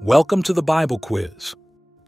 Welcome to the Bible Quiz.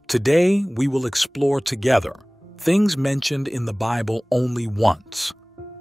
Today we will explore together things mentioned in the Bible only once.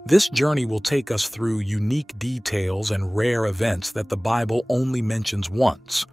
This journey will take us through unique details and rare events that the Bible only mentions once.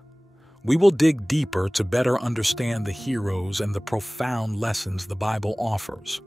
We will dig deeper to better understand the heroes and the profound lessons the Bible offers.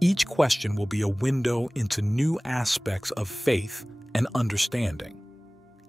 Each question will be a window into new aspects of faith and understanding.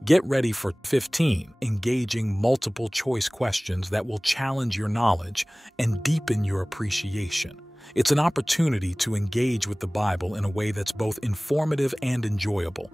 Get ready for 15 engaging multiple choice questions that will challenge your knowledge and deepen your appreciation. It's an opportunity to engage with the Bible in a way that's both informative and enjoyable.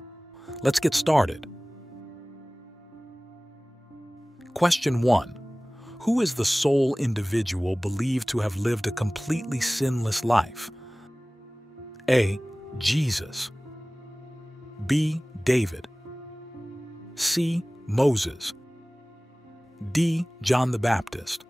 Let's get started. Question 1. Who is the sole individual believed to have lived a completely sinless life? A. Jesus. B. David. C. Moses. D. John the Baptist.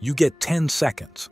You get 10 seconds.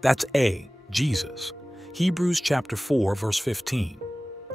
That's A, Jesus. Hebrews chapter 4, verse 15.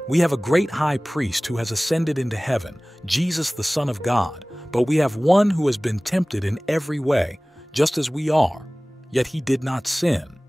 We have a great high priest who has ascended into heaven, Jesus the Son of God, but we have one who has been tempted in every way, just as we are, yet he did not sin.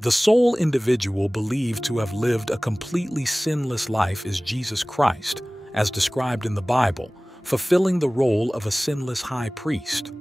The sole individual believed to have lived a completely sinless life is Jesus Christ, as described in the Bible, fulfilling the role of a sinless high priest.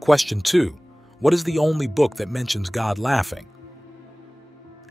Question 2. What is the only book that mentions God laughing?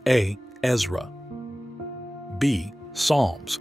A. Ezra B. Psalms.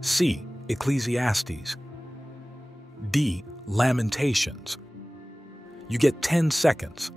C. Ecclesiastes. D. Lamentations. You get 10 seconds.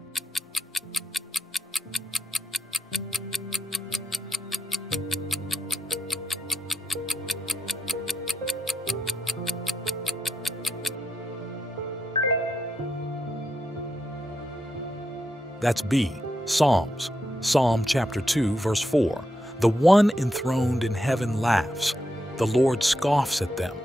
That's B. Psalms. Psalm chapter 2, verse 4. The one enthroned in heaven laughs, the Lord scoffs at them.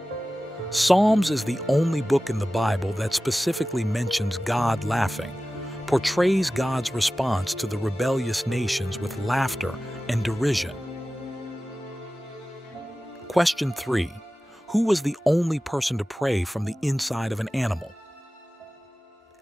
Psalms is the only book in the Bible that specifically mentions God laughing, portrays God's response to the rebellious nations with laughter and derision. Question 3. Who was the only person to pray from the inside of an animal?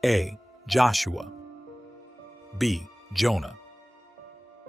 A. Joshua B. Jonah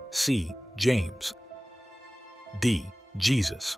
C. James D. Jesus.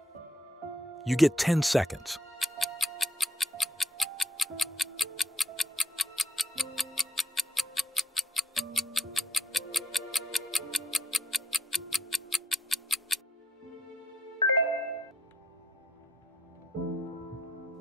You get 10 seconds.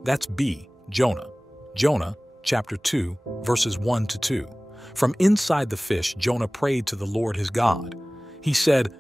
That's B, Jonah. Jonah, chapter 2, verses 1 to 2. From inside the fish, Jonah prayed to the Lord his God. He said,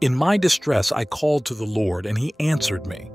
in my distress, I called to the Lord, and he answered me.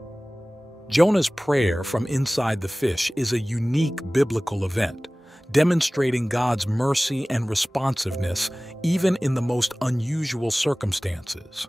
Jonah's prayer from inside the fish is a unique biblical event, demonstrating God's mercy and responsiveness even in the most unusual circumstances.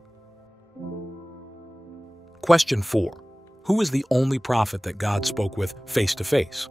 Question 4. Who is the only prophet that God spoke with face to face?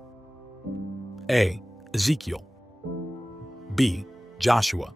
A. Ezekiel. B. Joshua.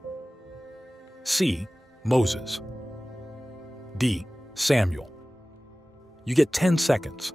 C. Moses. D. Samuel. You get 10 seconds.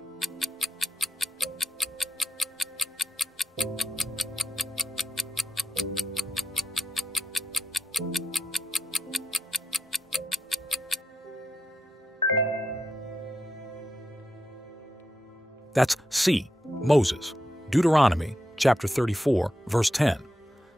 That's C. Moses. Deuteronomy chapter 34, verse 10.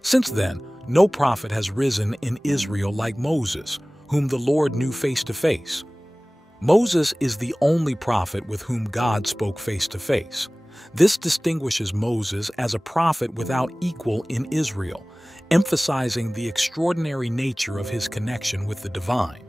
Since then, no prophet has risen in Israel like Moses, whom the Lord knew face to face. Moses is the only prophet with whom God spoke face to face. This distinguishes Moses as a prophet without equal in Israel, emphasizing the extraordinary nature of his connection with the divine.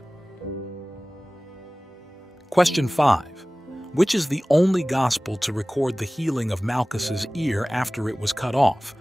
Question 5. Which is the only gospel to record the healing of Malchus's ear after it was cut off?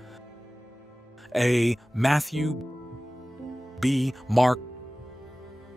A. Matthew B. Mark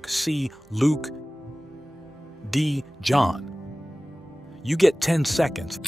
C. Luke, D. John. You get 10 seconds.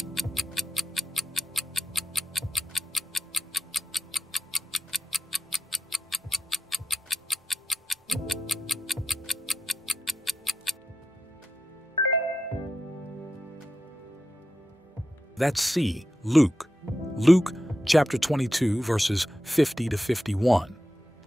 That's C, Luke. Luke chapter 22, verses 50 to 51.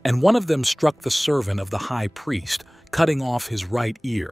And one of them struck the servant of the high priest, cutting off his right ear.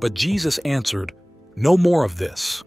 But Jesus answered, No more of this.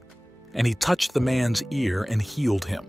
And he touched the man's ear and healed him.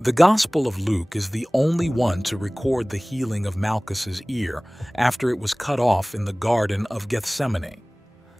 The Gospel of Luke is the only one to record the healing of Malchus's ear after it was cut off in the Garden of Gethsemane.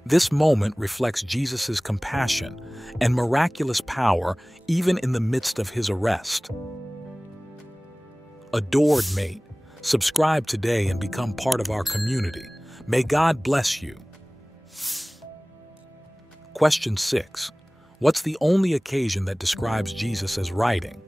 This moment reflects Jesus' compassion and miraculous power even in the midst of his arrest. Adored mate, subscribe today and become part of our community. May God bless you. Question 6. What's the only occasion that describes Jesus as writing?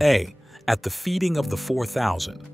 A. At the feeding of the 4,000.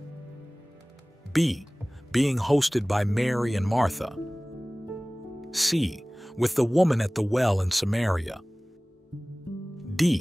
B. Being hosted by Mary and Martha. C. With the woman at the well in Samaria. D.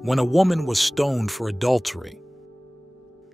When a woman was stoned for adultery.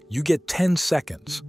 You get 10 seconds.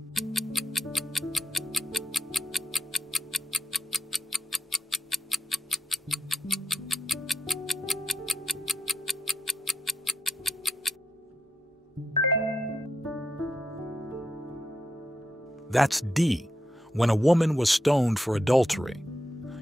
That's D, when a woman was stoned for adultery.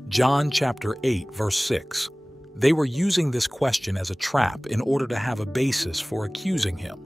John chapter 8, verse 6. They were using this question as a trap in order to have a basis for accusing him.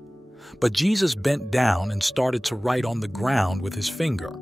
But Jesus bent down and started to write on the ground with his finger.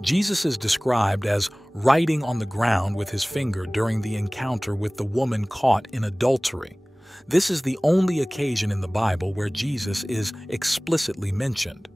Jesus is described as writing on the ground with his finger during the encounter with the woman caught in adultery. This is the only occasion in the Bible where Jesus is explicitly mentioned.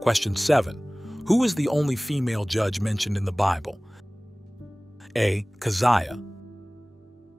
Question 7. Who is the only female judge mentioned in the Bible? A. Keziah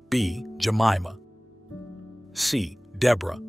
B. Jemima C. Deborah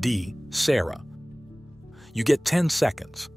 D. Sarah You get 10 seconds.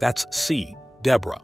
That's C, Deborah.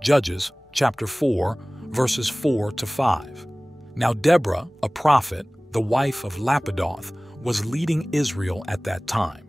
Judges chapter 4, verses 4 to 5. Now Deborah, a prophet, the wife of Lapidoth, was leading Israel at that time.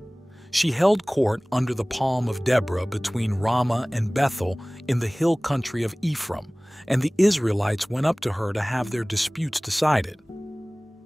She held court under the palm of Deborah between Ramah and Bethel in the hill country of Ephraim, and the Israelites went up to her to have their disputes decided.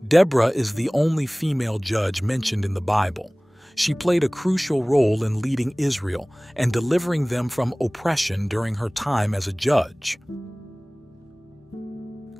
Deborah is the only female judge mentioned in the Bible, she played a crucial role in leading Israel and delivering them from oppression during her time as a judge.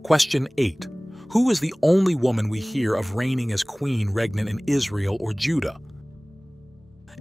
Question 8. Who is the only woman we hear of reigning as queen regnant in Israel or Judah?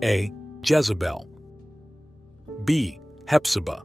A. Jezebel. B. Hephzibah.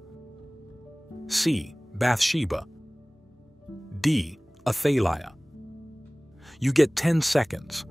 C. Bathsheba. D. Athaliah. You get 10 seconds.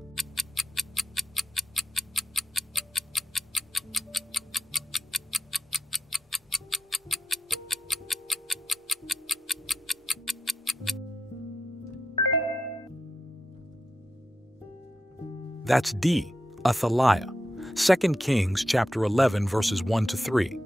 That's D, Athaliah. 2 Kings chapter 11 verses 1 to 3.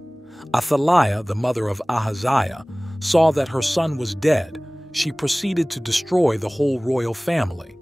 Athaliah, the mother of Ahaziah, saw that her son was dead. She proceeded to destroy the whole royal family.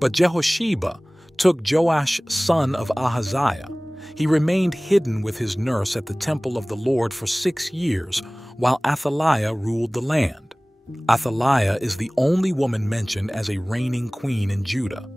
But Jehosheba took Joash, son of Ahaziah. He remained hidden with his nurse at the temple of the Lord for six years, while Athaliah ruled the land. Athaliah is the only woman mentioned as a reigning queen in Judah.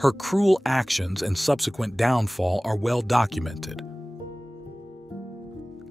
Her cruel actions and subsequent downfall are well documented.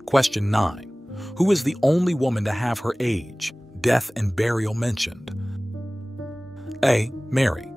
Question 9. Who is the only woman to have her age, death, and burial mentioned? A. Mary.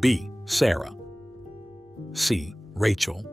B. Sarah. C. Rachel.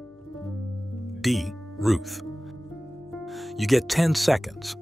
D. Ruth. You get 10 seconds.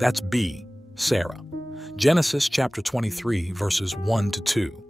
That's B, Sarah. Genesis chapter 23, verses 1 to 2.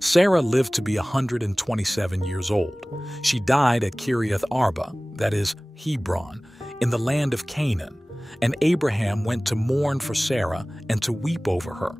Sarah lived to be 127 years old. She died at Kiriath Arba, that is, Hebron, in the land of Canaan, and Abraham went to mourn for Sarah and to weep over her.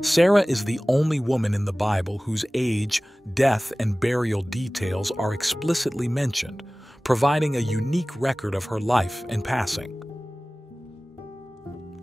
Sarah is the only woman in the Bible whose age, death, and burial details are explicitly mentioned, providing a unique record of her life and passing.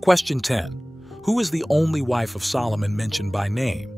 Question 10. Who is the only wife of Solomon mentioned by name?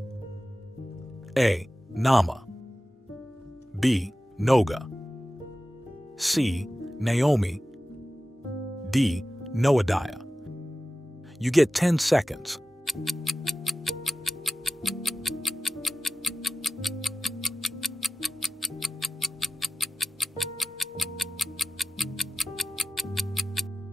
A. Naamah B. Noga C. Naomi D. Noadiah You get 10 seconds.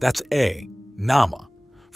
That's A. Naamah,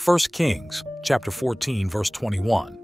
1 Kings chapter 14 verse 21.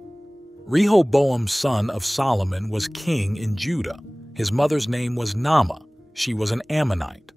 Rehoboam son of Solomon was king in Judah. His mother's name was Naamah. She was an Ammonite.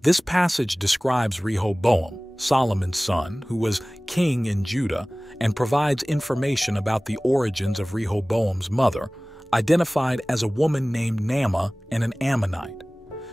This passage describes Rehoboam, Solomon's son, who was king in Judah, and provides information about the origins of Rehoboam's mother, identified as a woman named Naamah and an Ammonite.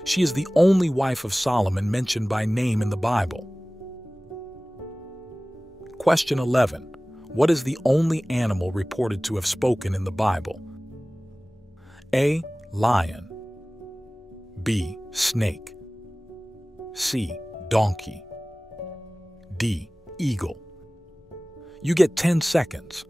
She is the only wife of Solomon mentioned by name in the Bible. Question 11. What is the only animal reported to have spoken in the Bible? A. Lion B. Snake C. Donkey D. Eagle You get 10 seconds.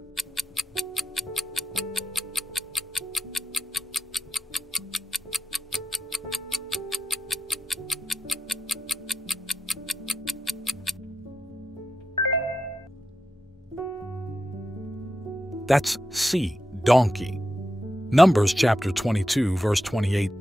That's C, donkey. Numbers chapter 22, verse 28.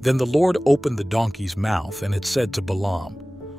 Then the Lord opened the donkey's mouth, and it said to Balaam,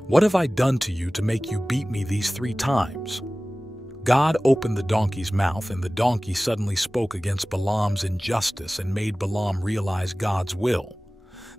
What have I done to you to make you beat me these three times? God opened the donkey's mouth, and the donkey suddenly spoke against Balaam's injustice and made Balaam realize God's will.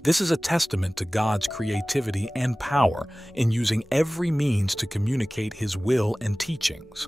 This is a testament to God's creativity and power in using every means to communicate his will and teachings.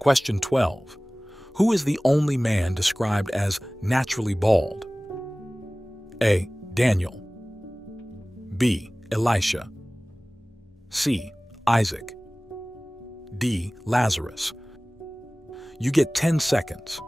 Question 12. Who is the only man described as naturally bald? A. Daniel B. Elisha C. Isaac D. Lazarus You get 10 seconds.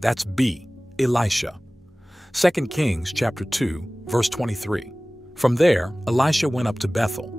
That's B, Elisha. 2 Kings chapter 2, verse 23. From there, Elisha went up to Bethel.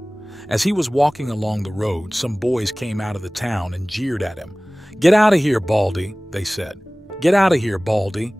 As he was walking along the road, some boys came out of the town and jeered at him. Get out of here, Baldy, they said. Get out of here, Baldy.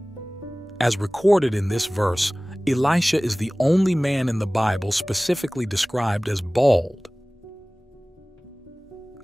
As recorded in this verse, Elisha is the only man in the Bible specifically described as bald.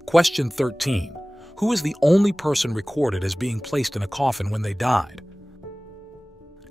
Question 13 who is the only person recorded as being placed in a coffin when they died?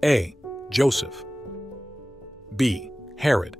A. Joseph B. Herod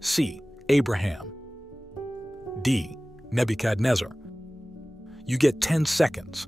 C. Abraham D. Nebuchadnezzar You get 10 seconds.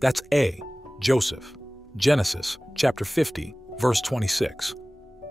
That's A, Joseph. Genesis chapter 50, verse 26.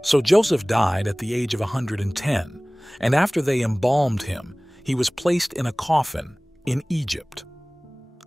So Joseph died at the age of 110, and after they embalmed him, he was placed in a coffin in Egypt.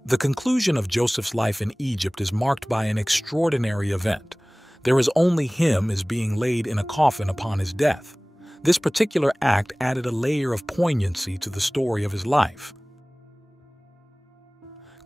The conclusion of Joseph's life in Egypt is marked by an extraordinary event. There is only him as being laid in a coffin upon his death. This particular act added a layer of poignancy to the story of his life.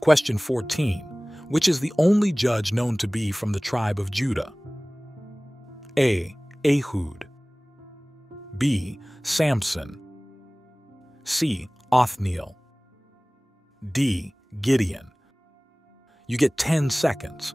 Question 14 which is the only judge known to be from the tribe of Judah? A. Ehud B. Samson C. Othniel D. Gideon You get 10 seconds.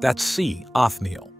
That's C, Othniel.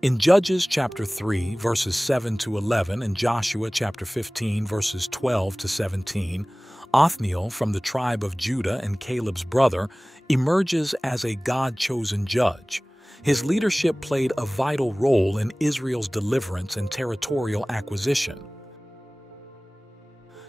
In Judges chapter 3, verses 7 to 11, and Joshua chapter 15, verses 12 to 17, Othniel from the tribe of Judah and Caleb's brother emerges as a God-chosen judge. His leadership played a vital role in Israel's deliverance and territorial acquisition.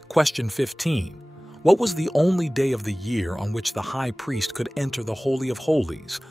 Question 15. What was the only day of the year on which the high priest could enter the Holy of Holies?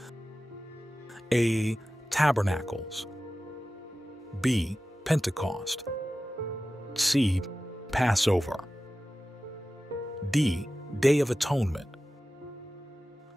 A. Tabernacles. B. Pentecost. C. Passover. D. Day of Atonement.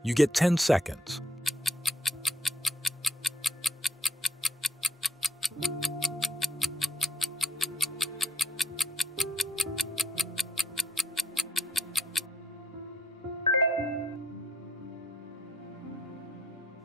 You get 10 seconds.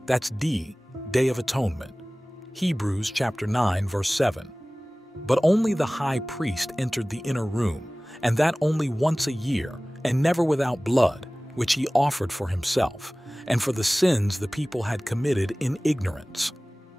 That's D, Day of Atonement. Hebrews chapter 9 verse 7. But only the high priest entered the inner room, and that only once a year, and never without blood, which he offered for himself, and for the sins the people had committed in ignorance.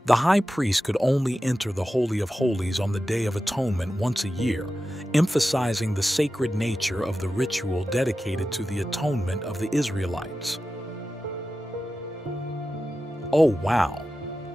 The high priest could only enter the Holy of Holies on the Day of Atonement once a year, emphasizing the sacred nature of the ritual dedicated to the atonement of the Israelites. Oh wow,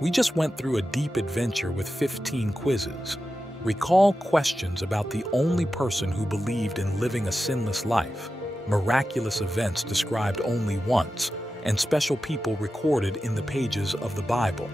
we just went through a deep adventure with 15 quizzes. Recall questions about the only person who believed in living a sinless life, miraculous events described only once, and special people recorded in the pages of the Bible.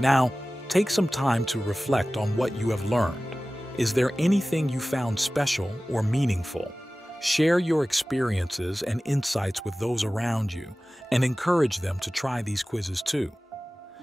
Now, take some time to reflect on what you have learned. Is there anything you found special or meaningful? Share your experiences and insights with those around you and encourage them to try these quizzes too.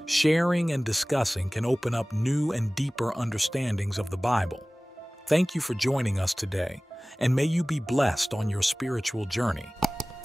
Sharing and discussing can open up new and deeper understandings of the Bible. Thank you for joining us today, and may you be blessed on your spiritual journey.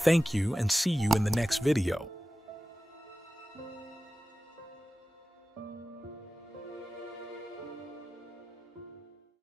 Thank you and see you in the next video.